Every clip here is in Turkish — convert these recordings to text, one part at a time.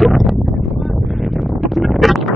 Thank you.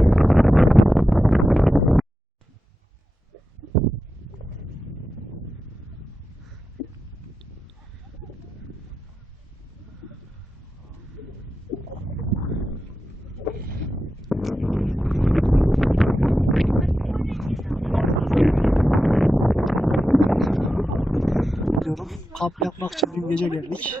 Kamp yapmak için dün gece geldik.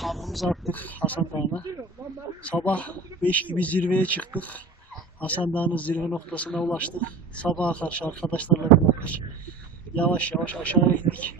Kampımızı attık Hasan Dağı'na. Sabah 5 gibi zirveye çıktık. Hasan Dağı'nın zirve noktasına ulaştık. Sabaha karşı arkadaşlarla beraber yavaş yavaş aşağıya indik.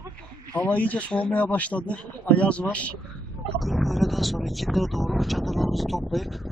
Hava iyice soğumaya başladı. Ayaz var. Bugün öğleden sonra ikindilere doğru çadırlarımızı toplayıp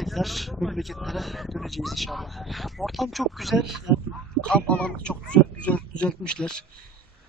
tekrar memleketlere döneceğiz inşallah. Ortam çok güzel. Yani kamp alanı çok güzel, güzel düzeltmişler.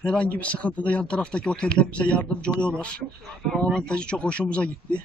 Herhangi bir sıkıntıda yan taraftaki otelden bize yardımcı oluyorlar. Bu avantajı çok hoşumuza gitti.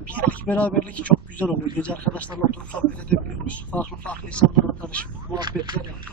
Birlik, beraberlik çok güzel oluyor. Gece arkadaşlarla oturup sohbet edebiliyoruz. Farklı farklı insanlarla tanışıp muhabbetler yaptık.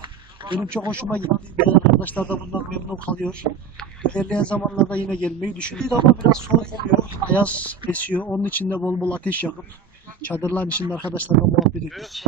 Benim çok hoşuma gitti. Diğer arkadaşlar da bundan memnun kalıyor. İlerleyen zamanlarda yine gelmeyi düşünüyor ama biraz soğuk oluyor. Ayaz esiyor. Onun için de bol bol ateş yakıp çadırların içinde arkadaşlarla muhabbet ettik.